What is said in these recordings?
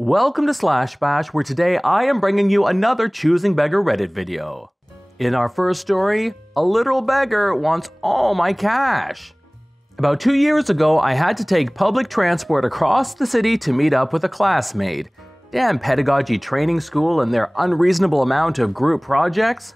Welcome to Slash Bash, where today I am bringing you another Choosing Beggar Reddit video. In our first story, a literal beggar wants all my cash. About two years ago, I had to take public transport across the city to meet up with a classmate. Damn pedagogy training school and their unreasonable amount of group projects.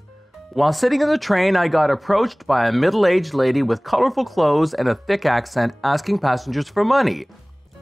While sitting in the train, I got approached by a middle aged lady with colorful clothes and a thick accent asking passengers for money.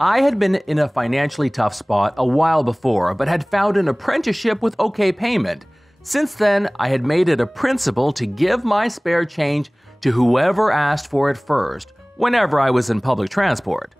I had been in a financially tough spot a while before, but had found an apprenticeship with okay payment. Since then, I had made it a principle to give my spare change to whoever asked for it first, whenever I was in public transport.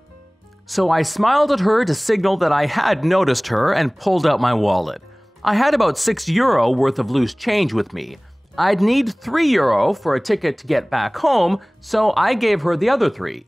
So I smiled at her to signal that I had noticed her and pulled out my wallet. I had about 6 euro worth of loose change with me. I'd need 3 euro for a ticket to get back home, so I gave her the other 3.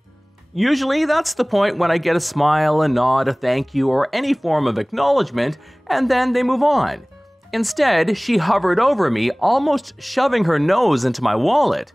Usually, that's the point when I get a smile, a nod, a thank you, or any form of acknowledgement, and then they move on. Instead, she hovered over me, almost shoving her nose into my wallet.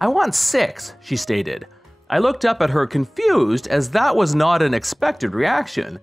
I want six, she stated. I looked up at her confused, as that was not an expected reaction.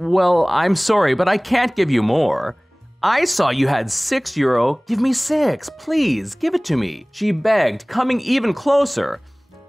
Well, I'm sorry, but I can't give you more. I saw you had six euro. Give me six, please, give it to me. She begged, coming even closer.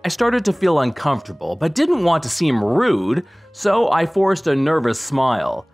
I started to feel uncomfortable, but didn't want to seem rude, so I forced a nervous smile.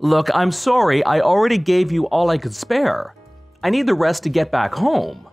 Look, I'm sorry, I already gave you all I could spare. I need the rest to get back home.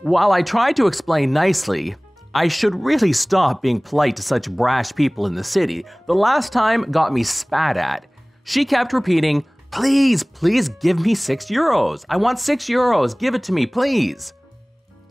While I tried to explain nicely, I should really stop being polite to such brash people in the city. The last time got me spat at. She kept repeating, Please, please give me 6 euros. I want 6 euros. Give it to me, please.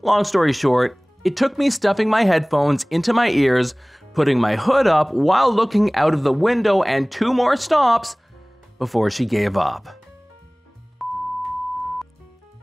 Long story short, it took me stuffing my headphones into my ears, putting my hood up while looking out of the window, and two more stops before she gave up.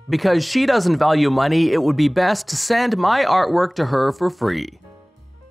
Because she doesn't value money, it would be best to send my artwork to her for free.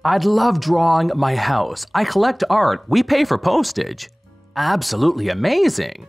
I'd love drawing my house. I collect art. We pay for postage. Absolutely amazing.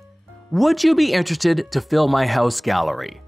Would you be interested to fill my house gallery?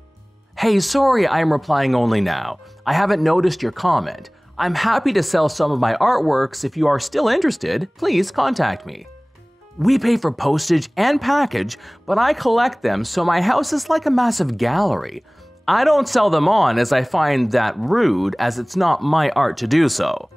Hey, sorry, I am replying only now. I haven't noticed your comment. I'm happy to sell some of my artworks. If you are still interested, please contact me. We pay for postage and package, but I collect them so my house is like a massive gallery. I don't sell them on as I find that rude as it's not my art to do so.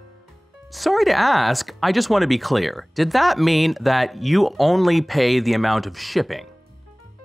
Sorry to ask, I just want to be clear. Did that mean that you only pay the amount of shipping?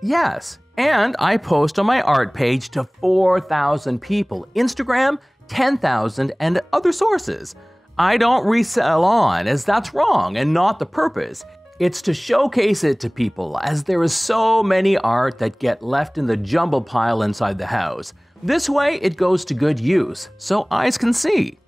Yes, and I post on my art page to 4,000 people, Instagram 10,000, and other sources. I don't resell on, as that's wrong and not the purpose. It's to showcase it to people, as there is so many art that get left in the jumble pile inside the house. This way, it goes to good use, so eyes can see.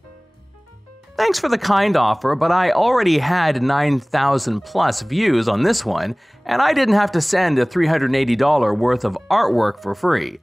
Thanks for the kind offer, but I already had 9,000 plus views on this one, and I didn't have to send a $380 worth of artwork for free.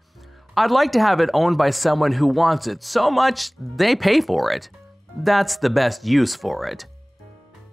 I'd like to have it owned by someone who wants it so much they pay for it. That's the best use for it.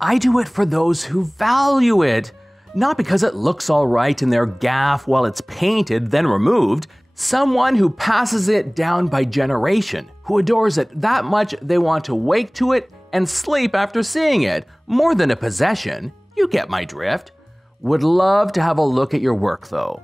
I do it for those who value it, not because it looks alright in their gaff while it's painted then removed, Someone who passes it down by generation, who adores it that much they want to wake to it and sleep after seeing it, more than a possession. You get my drift. Would love to have a look at your work though.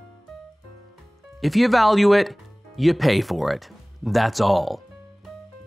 If you value it, you pay for it. That's all.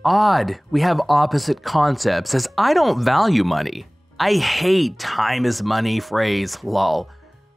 Odd, we have opposite concepts as I don't value money. I hate time is money phrase, lol.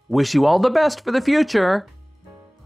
Wish you all the best for the future.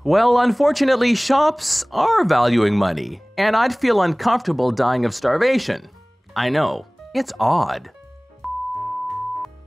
Well, unfortunately, shops are valuing money, and I'd feel uncomfortable dying of starvation. I know, it's odd.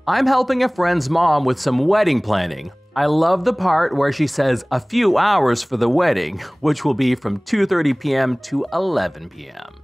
I'm helping a friend's mom with some wedding planning. I love the part where she says a few hours for the wedding, which will be from 2:30 p.m. to 11 p.m.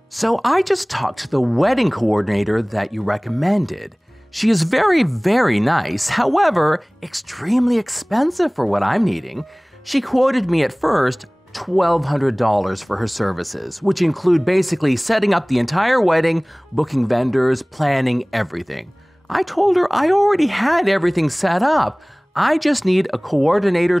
So I just talked to the wedding coordinator that you recommended. She is very, very nice, however, extremely expensive for what I'm needing. She quoted me at first $1,200 for her services, which include basically setting up the entire wedding, booking vendors, planning everything. I told her I already had everything set up. I just need a coordinator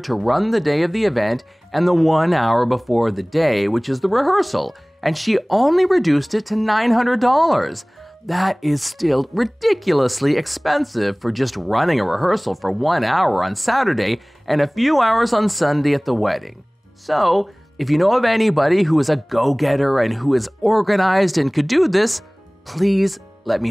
to run the day of the event and the one hour before the day, which is the rehearsal, and she only reduced it to $900. That is still ridiculously expensive for just running a rehearsal for one hour on Saturday and a few hours on Sunday at the wedding. So, if you know of anybody who is a go getter and who is organized and could do this, please let me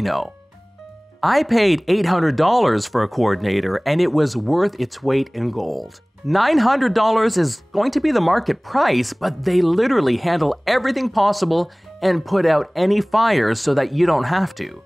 know. I paid $800 for a coordinator and it was worth its weight in gold. $900 is going to be the market price, but they literally handle everything possible and put out any fires so that you don't have to.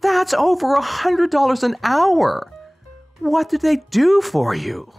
That's over $100 an hour. What did they do for you?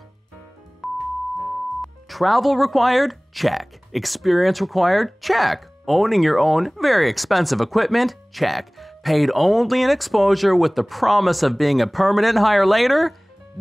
Travel required? Check. Experience required? Check. Owning your own very expensive equipment? Check. Paid only in exposure with the promise of being a permanent hire later?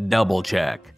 Double check.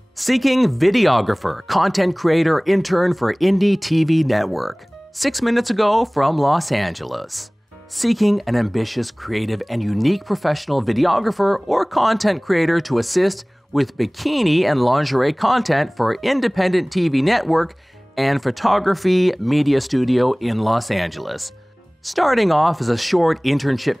Seeking videographer, content creator, intern for Indie TV Network. Six minutes ago from Los Angeles. Seeking an ambitious, creative, and unique professional videographer or content creator to assist with bikini and lingerie content for independent TV network and photography media studio in Los Angeles. Starting off as a short internship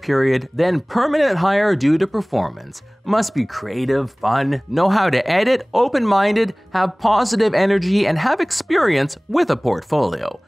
period, then permanent hire due to performance. Must be creative, fun, know how to edit, open minded, have positive energy, and have experience with a portfolio.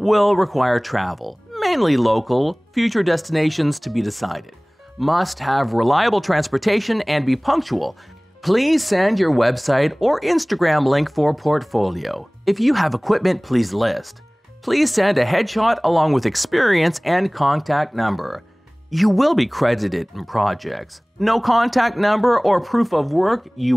Will require travel, mainly local, future destinations to be decided. Must have reliable transportation and be punctual. Please send your website or Instagram link for portfolio. If you have equipment, please list please send a headshot along with experience and contact number. You will be credited in projects. No contact number or proof of work, you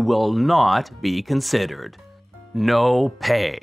will not be considered. No pay.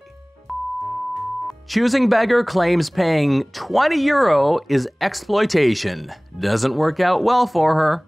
Choosing Beggar claims paying 20 euro is exploitation. Doesn't work out well for her.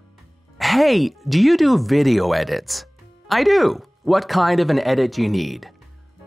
Hey, do you do video edits? I do. What kind of an edit do you need?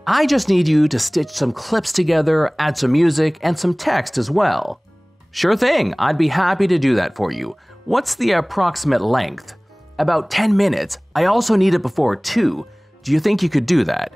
I just need you to stitch some clips together, add some music, and some text as well. Sure thing, I'd be happy to do that for you. What's the approximate length? About 10 minutes. I also need it before 2. Do you think you could do that?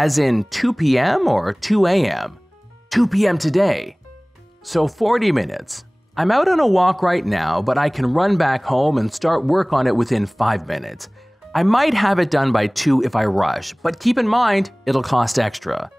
As in 2 p.m. or 2 a.m.? 2 p.m. today. So 40 minutes. I'm out on a walk right now, but I can run back home and start work on it within 5 minutes. I might have it done by 2 if I rush, but keep in mind, it'll cost extra.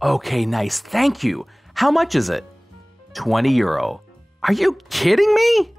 Okay, nice, thank you. How much is it? 20 euro. Are you kidding me?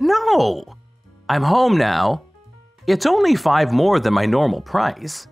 No. I'm home now. It's only 5 more than my normal price.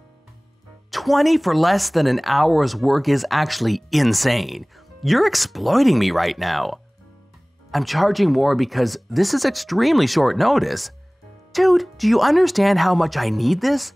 20 for less than an hour's work is actually insane. You're exploiting me right now. I'm charging more because this is extremely short notice. Dude, do you understand how much I need this?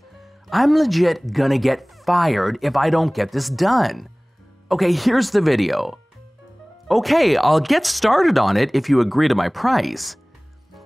I'm legit gonna get fired if I don't get this done. Okay, here's the video. Okay, I'll get started on it if you agree to my price.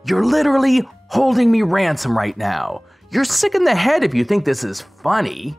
You're literally holding me ransom right now. You're sick in the head if you think this is funny.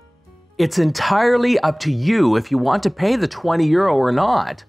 It's entirely up to you if you want to pay the 20 euro or not.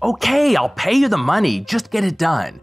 Okay, I'll pay you the money, just get it done.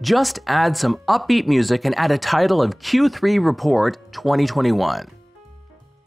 Just add some upbeat music and add a title of Q3 Report 2021.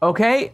Okay,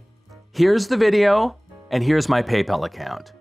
here's the video, and here's my PayPal account.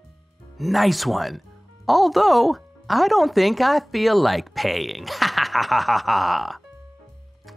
Nice one. Although, I don't think I feel like paying.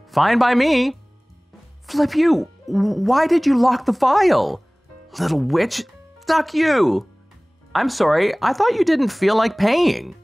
Fine by me. Flip you, why did you lock the file? Little witch, duck you. I'm sorry, I thought you didn't feel like paying.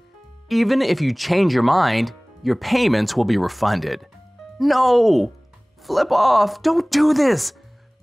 Even if you change your mind, your payments will be refunded. No! Flip off! Don't do this!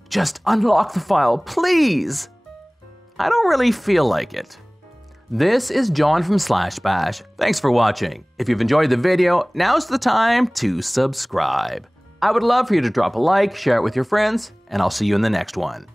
Just unlock the file, please! I don't really feel like it. This is John from Slash Bash. Thanks for watching. If you've enjoyed the video, now's the time to subscribe. I would love for you to drop a like, share it with your friends, and I'll see you in the next one.